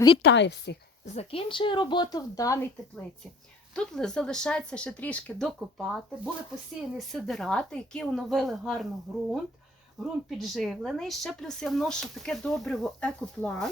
Вітаю всіх! Закінчую роботу в даній теплиці. Тут залишається ще трішки докопати. Були посіяні сидирати, які оновили гарно ґрунт. Ґрунт підживлений. Ще плюс я вношу таке добриво екоплан.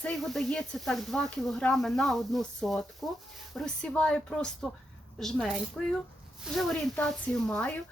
Це його дається так 2 кг на одну сотку. Розсіваю просто жменькою. Вже орієнтацію маю.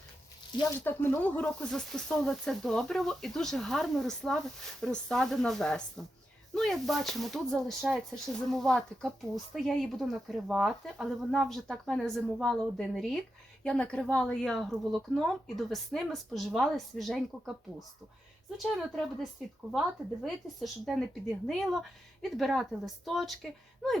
Я вже так минулого року застосовувала це добриво і дуже гарно росла розсада на весну. Ну, як бачимо, тут залишається ще зимувати капуста. Я її буду накривати, але вона вже так в мене зимувала один рік. Я накривала її агроволокном і до весни ми споживали свіженьку капусту. Звичайно, треба буде слідкувати, дивитися, щоб де не підігнило, відбирати листочки, ну і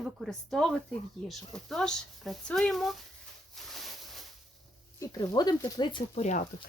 використовувати в їжу. Отож, працюємо і приводимо теплицю в порядок.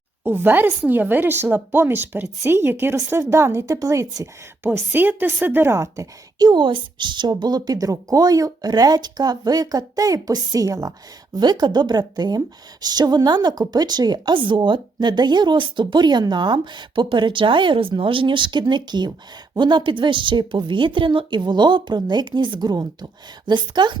У вересні я вирішила поміж перці, які росли в даній теплиці, посіяти сидирати. І ось, що було під рукою, редька, вика, та й посіяла. Вика добра тим, що вона накопичує азот, не дає росту бур'янам, попереджає розмноженню шкідників. Вона підвищує повітряну і вологопроникність ґрунту. В листках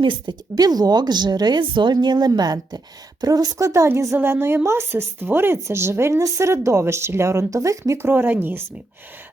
містить білок, жири, зольні елементи. При розкладанні зеленої маси створюється живильне середовище для ґрунтових мікроорганізмів.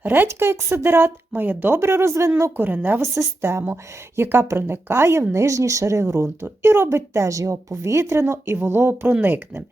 Редька як сидират має добре розвинену кореневу систему, яка проникає в нижні шари ґрунту і робить теж його повітряно і вологопроникним.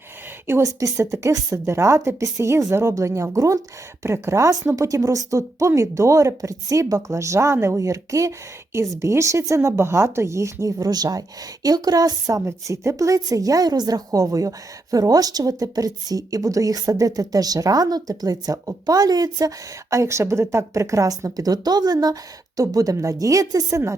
І ось після таких сидирати, після їх зароблення в ґрунт, прекрасно потім ростуть помідори, перці, баклажани, огірки і збільшиться набагато їхній врожай. І якраз саме в цій теплиці я й розраховую вирощувати перці і буду їх садити теж рано, теплиця опалюється, а якщо буде так прекрасно підготовлена, то будемо надіятися на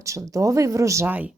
чудовий врожай.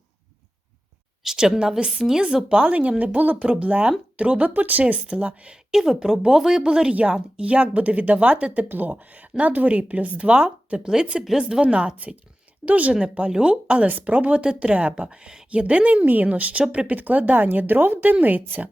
Щоб навесні з опаленням не було проблем, труби почистила і випробовую балер'ян, як буде віддавати тепло. На дворі плюс 2, в теплиці плюс 12. Дуже не палю, але спробувати треба. Єдиний мінус, що при підкладанні дров димиться.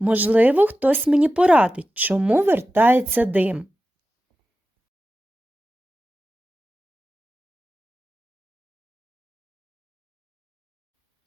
Можливо, хтось мені порадить, чому вертається дим.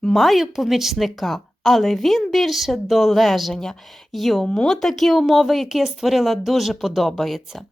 Маю помічника, але він більше до леження. Йому такі умови, які я створила, дуже подобаються.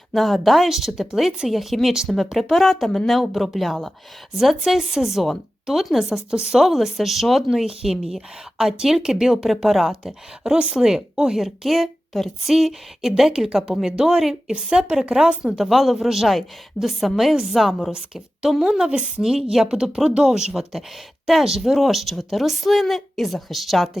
Нагадаю, що теплиці я хімічними препаратами не обробляла. За цей сезон тут не застосовувалося жодної хімії, а тільки біопрепарати. Росли огірки, перці і декілька помідорів, і все прекрасно давало врожай до самих заморозків. Тому навесні я буду продовжувати теж вирощувати рослини і захищати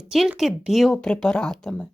тільки біопрепаратами.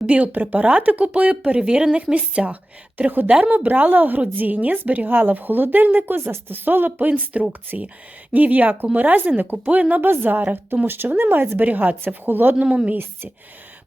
Біопрепарати купую в перевірених місцях. Триходерму брала агродзіні, зберігала в холодильнику, застосовувала по інструкції. Ні в якому разі не купую на базарах, тому що вони мають зберігатися в холодному місці.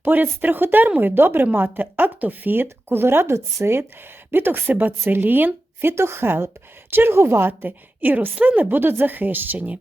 Поряд з триходермою добре мати актофіт, колорадоцит, бітоксибацилін, фітохелп, чергувати, і рослини будуть захищені.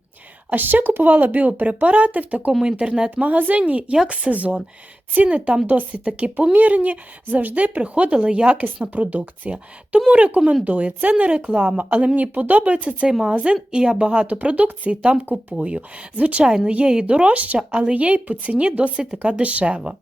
А ще купувала біопрепарати в такому інтернет-магазині, як сезон. Ціни там досить таки помірні, завжди приходила якісна продукція. Тому рекомендую, це не реклама, але мені подобається цей магазин і я багато продукції там купую. Звичайно, є і дорожча, але є і по ціні досить така дешева.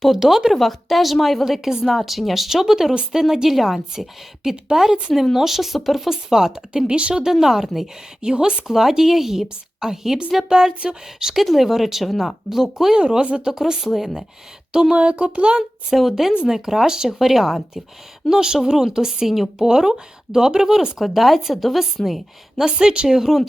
По добривах теж має велике значення, що буде рости на ділянці. Під перець не вношу суперфосфат, а тим більше одинарний. В його складі є гіпс, а гіпс для перцю шкідлива речовина, блокує розвиток рослини. Тому екоплан це один з найкращих варіантів. Вношу в ґрунт осінню пору, добриво розкладається до весни, насичує ґрунт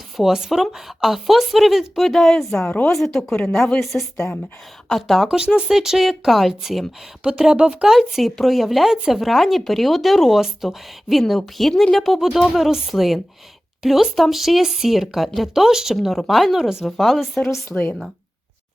фосфором, а фосфор відповідає за розвиток кореневої системи, а також насичує кальцієм. Потреба в кальції проявляється в ранні періоди росту. Він необхідний для побудови рослин. Плюс там ще є сірка для того, щоб нормально розвивалася рослина.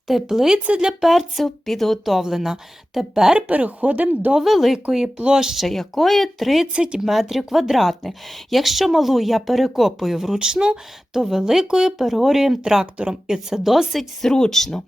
Теплиця для перців підготовлена. Тепер переходимо до великої площі, якої 30 метрів квадратних. Якщо малу я перекопую вручну, то великою переорюємо трактором, і це досить зручно.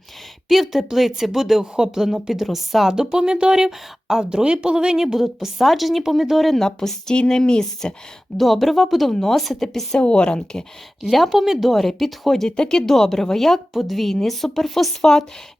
Пів теплиці буде охоплено під розсаду помідорів, а в другій половині будуть посаджені помідори на постійне місце. Добрива буду вносити після оранки. Для помідорів підходять такі добрива, як подвійний суперфосфат,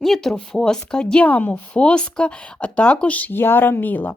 нітрофоска, діамофоска, а також яра міла.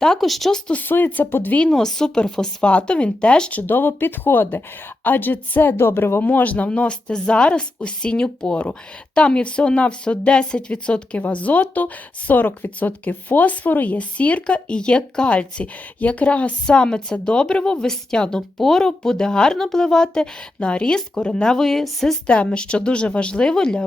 Також, що стосується подвійного суперфосфату, він теж чудово підходить, адже це добриво можна вносити зараз у сінню пору. Там є всього-навсього 10% азоту, 40% фосфору, є сірка і є кальцій. Якраз саме це добриво в весняну пору буде гарно впливати на ріст кореневої системи, що дуже важливо для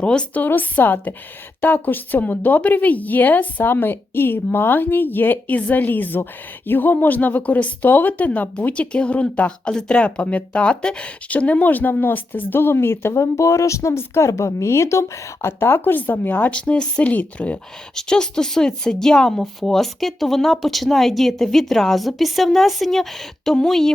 росту розсади. Також в цьому добриві є саме і магній, є і залізо. Його можна використовувати на будь-яких ґрунтах, але треба пам'ятати, що не можна вносити з доломітовим борошном, з карбамідом, а також з аміачною селітрою. Що стосується діамофоски, то вона починає діяти відразу після внесення, тому її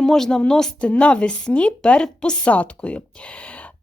можна вносити навесні перед посадкою.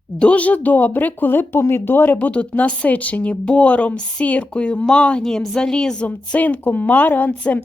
Дуже добре, коли помідори будуть насичені бором, сіркою, магнієм, залізом, цинком, марганцем.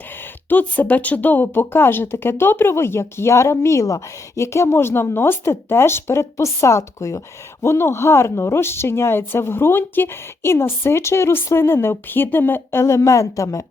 Тут себе чудово покаже таке добриво, як яра міла, яке можна вносити теж перед посадкою. Воно гарно розчиняється в ґрунті і насичує рослини необхідними елементами.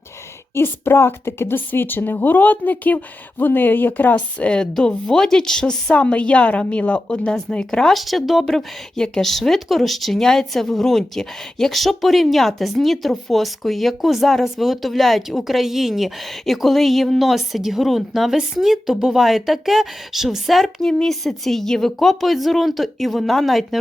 Із практики досвідчених городників вони якраз е, доводять, що саме яра міла одне з найкращих добрив, яке швидко розчиняється в ґрунті. Якщо порівняти з нітрофоскою, яку зараз виготовляють в Україні, і коли її вносять ґрунт навесні, то буває таке, що в серпні місяці її викопують з ґрунту і вона навіть не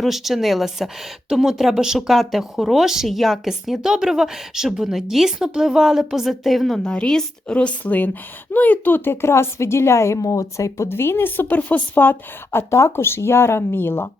розчинилася. Тому треба шукати хороші, якісні добрива, щоб вони дійсно впливали позитивно на ріст рослин. Ну і тут якраз виділяємо цей подвійний суперфосфат, а також яра міла.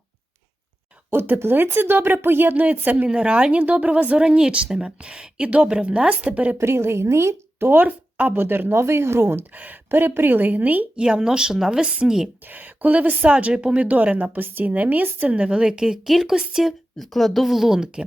У теплиці добре поєднуються мінеральні добрива з органічними. І добре внести перепрілий гній, торф або дерновий ґрунт. Перепрілий гній я вношу навесні. Коли висаджую помідори на постійне місце в невеликій кількості кладу в лунки.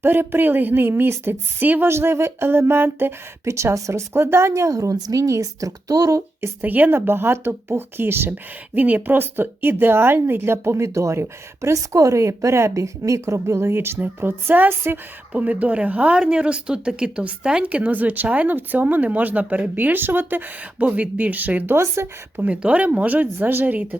Перепрілий гний містить всі важливі елементи. Під час розкладання ґрунт змінює структуру і стає набагато пухкішим. Він є просто ідеальний для помідорів. Прискорює перебіг мікробіологічних процесів, помідори гарні ростуть, такі товстенькі, але, звичайно, в цьому не можна перебільшувати, бо від більшої дози помідори можуть зажаріти.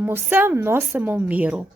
Тому все вносимо в міру.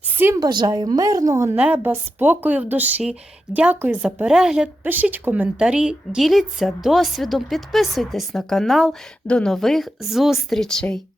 Всім бажаю мирного неба, спокою в душі. Дякую за перегляд. Пишіть коментарі, діліться досвідом, підписуйтесь на канал. До нових зустрічей!